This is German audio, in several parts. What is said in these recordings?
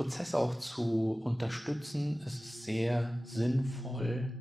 Prozess auch zu unterstützen, ist es sehr sinnvoll,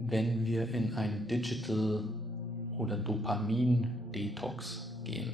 wenn wir in ein Digital oder Dopamin-Detox gehen.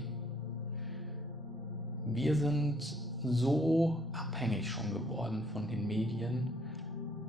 Wir sind so abhängig schon geworden von den Medien,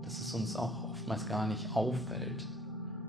dass es uns auch oftmals gar nicht auffällt.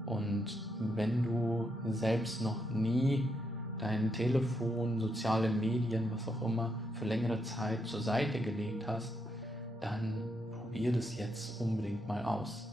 Und wenn du selbst noch nie dein Telefon, soziale Medien, was auch immer, für längere Zeit zur Seite gelegt hast, dann probier das jetzt unbedingt mal aus.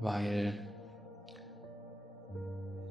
Weil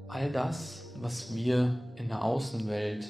all das, was wir in der Außenwelt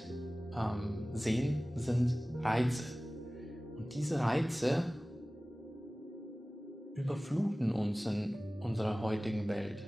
ähm, sehen, sind Reize. Und diese Reize überfluten uns in unserer heutigen Welt.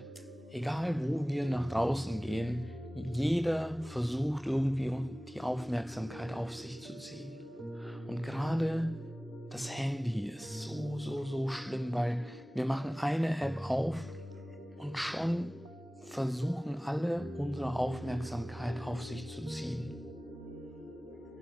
Egal wo wir nach draußen gehen, jeder versucht irgendwie die Aufmerksamkeit auf sich zu ziehen. Und gerade das Handy ist so, so, so schlimm, weil wir machen eine App auf und schon versuchen alle unsere Aufmerksamkeit auf sich zu ziehen.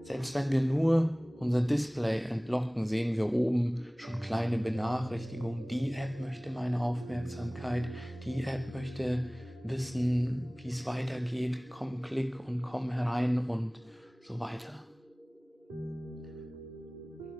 Selbst wenn wir nur unser Display entlocken, sehen wir oben schon kleine Benachrichtigungen. Die App möchte meine Aufmerksamkeit, die App möchte wissen, wie es weitergeht, komm, klick und komm herein und so weiter.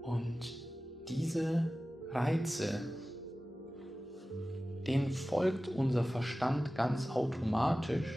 Und diese Reize, denen folgt unser Verstand ganz automatisch,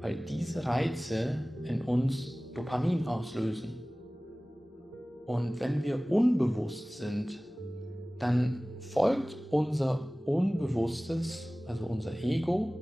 weil diese Reize in uns Dopamin auslösen. Und wenn wir unbewusst sind, dann folgt unser Unbewusstes, also unser Ego,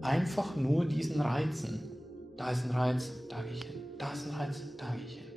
einfach nur diesen Reizen. Da ist ein Reiz, da gehe ich hin. Da ist ein Reiz, da gehe ich hin.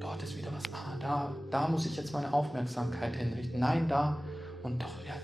Dort ist wieder was. Ah, da, da muss ich jetzt meine Aufmerksamkeit hinrichten. Nein, da und doch, ja,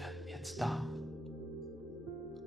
jetzt da.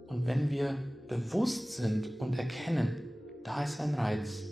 Und wenn wir bewusst sind und erkennen, da ist ein Reiz,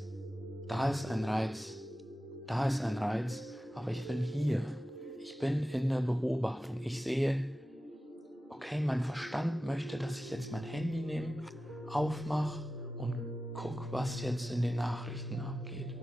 da ist ein Reiz, da ist ein Reiz, aber ich bin hier. Ich bin in der Beobachtung. Ich sehe, okay, mein Verstand möchte, dass ich jetzt mein Handy nehme, aufmache und gucke, was jetzt in den Nachrichten abgeht.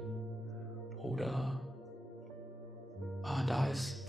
Oder, ah, da ist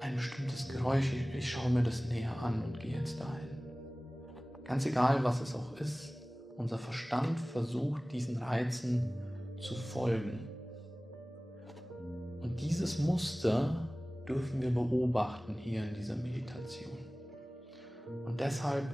ein bestimmtes Geräusch, ich, ich schaue mir das näher an und gehe jetzt dahin. Ganz egal, was es auch ist, unser Verstand versucht, diesen Reizen zu folgen. Und dieses Muster dürfen wir beobachten hier in dieser Meditation. Und deshalb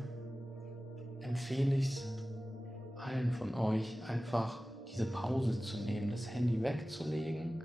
empfehle ich es allen von euch, einfach diese Pause zu nehmen, das Handy wegzulegen,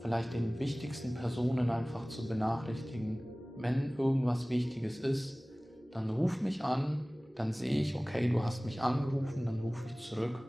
vielleicht den wichtigsten Personen einfach zu benachrichtigen, wenn irgendwas Wichtiges ist, dann ruf mich an, dann sehe ich, okay, du hast mich angerufen, dann rufe ich zurück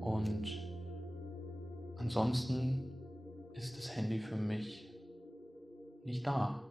und ansonsten ist das Handy für mich nicht da.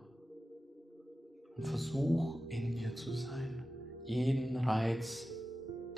Und versuch in dir zu sein jeden Reiz,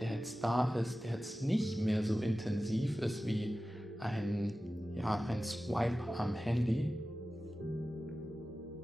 der jetzt da ist, der jetzt nicht mehr so intensiv ist wie ein, ja, ein Swipe am Handy,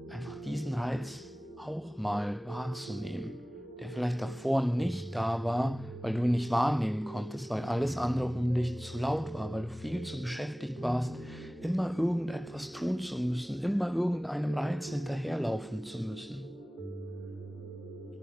einfach diesen Reiz auch mal wahrzunehmen, der vielleicht davor nicht da war, weil du ihn nicht wahrnehmen konntest, weil alles andere um dich zu laut war, weil du viel zu beschäftigt warst, immer irgendetwas tun zu müssen, immer irgendeinem Reiz hinterherlaufen zu müssen.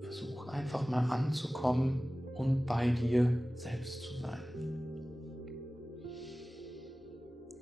Versuch einfach mal anzukommen und bei dir selbst zu sein.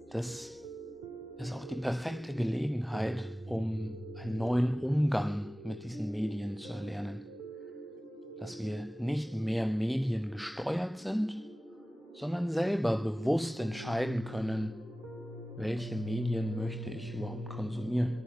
Das ist auch die perfekte Gelegenheit, um einen neuen Umgang mit diesen Medien zu erlernen. Dass wir nicht mehr Medien gesteuert sind, sondern selber bewusst entscheiden können, welche Medien möchte ich überhaupt konsumieren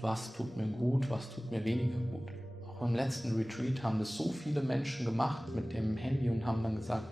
was tut mir gut, was tut mir weniger gut. Beim letzten Retreat haben das so viele Menschen gemacht mit dem Handy und haben dann gesagt,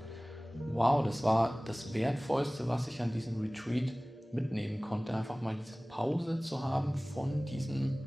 wow, das war das Wertvollste, was ich an diesem Retreat mitnehmen konnte, einfach mal diese Pause zu haben von diesem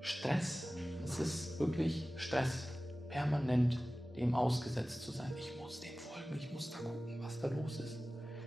Stress. Es ist wirklich Stress, permanent dem ausgesetzt zu sein. Ich muss dem folgen, ich muss da gucken, was da los ist.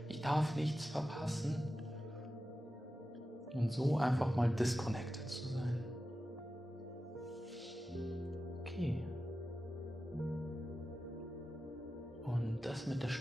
Ich darf nichts verpassen und so einfach mal disconnected zu sein.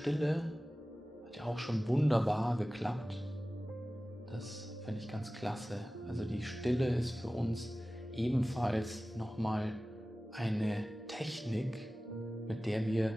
Stille hat ja auch schon wunderbar geklappt. Das finde ich ganz klasse. Also die Stille ist für uns ebenfalls nochmal eine Technik, mit der wir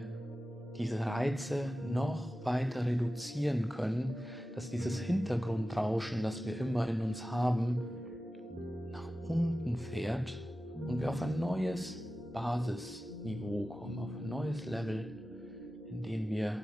diese Reize noch weiter reduzieren können, dass dieses Hintergrundrauschen, das wir immer in uns haben, nach unten fährt und wir auf ein neues Basisniveau kommen, auf ein neues Level, in dem wir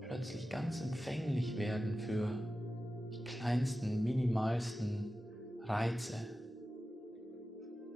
plötzlich ganz empfänglich werden für die kleinsten, minimalsten Reize.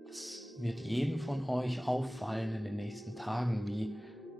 Das wird jedem von euch auffallen in den nächsten Tagen, wie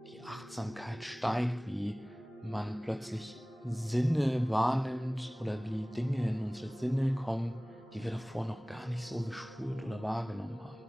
die Achtsamkeit steigt, wie man plötzlich Sinne wahrnimmt oder wie Dinge in unsere Sinne kommen, die wir davor noch gar nicht so gespürt oder wahrgenommen haben.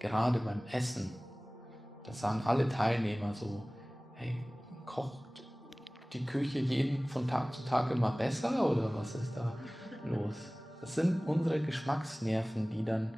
Gerade beim Essen, da sagen alle Teilnehmer so, hey, kocht die Küche jeden von Tag zu Tag immer besser oder was ist da los? Das sind unsere Geschmacksnerven, die dann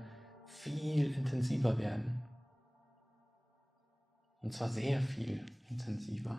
viel intensiver werden. Und zwar sehr viel intensiver.